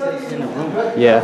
in the room. Yeah.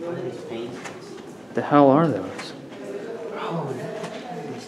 What are these paintings? The hell are those? Bro, look at this.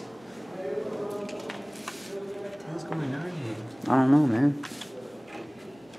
What's going on here? I don't know, man.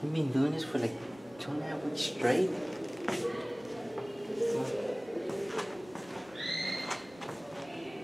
We've been doing this for like two and a half weeks straight.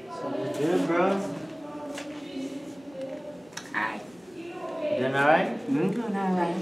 So what's good, bro? Hi. Doing alright? I'm doing alright.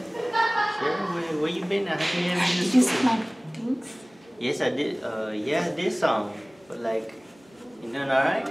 Sure. Where, where you been? How come you haven't been to Did you school? see my things? Yes, I did. Uh, yeah, this song. But like, you doing alright?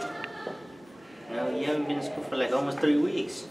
No, you haven't been to school for like almost three weeks.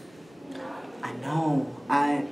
I know. I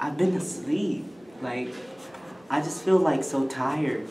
I've been asleep. Like I just feel like so tired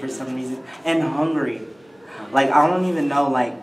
for some reason and hungry. Like I don't even know. Like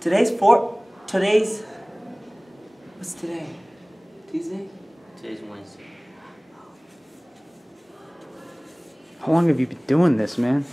today's four. Today's what's today? Tuesday. Today's Wednesday. How long have you been doing this, man?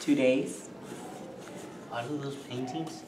Two days. All of those paintings?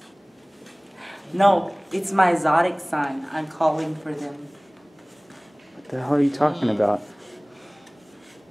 No, it's my exotic sign. I'm calling for them. What the hell are you talking about?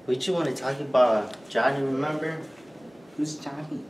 What you want to talk about, Johnny? Remember Who's Johnny?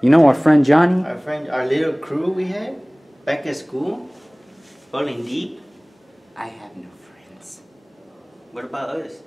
You know our friend Johnny? our friend, our little crew we had back at school, rolling deep. I have no friends. What about us?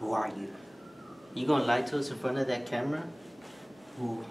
Who are you? You gonna lie to us in front of that camera? Who?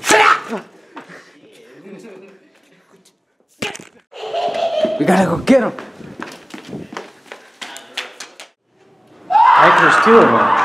We gotta go get him. Heck, there's two of them.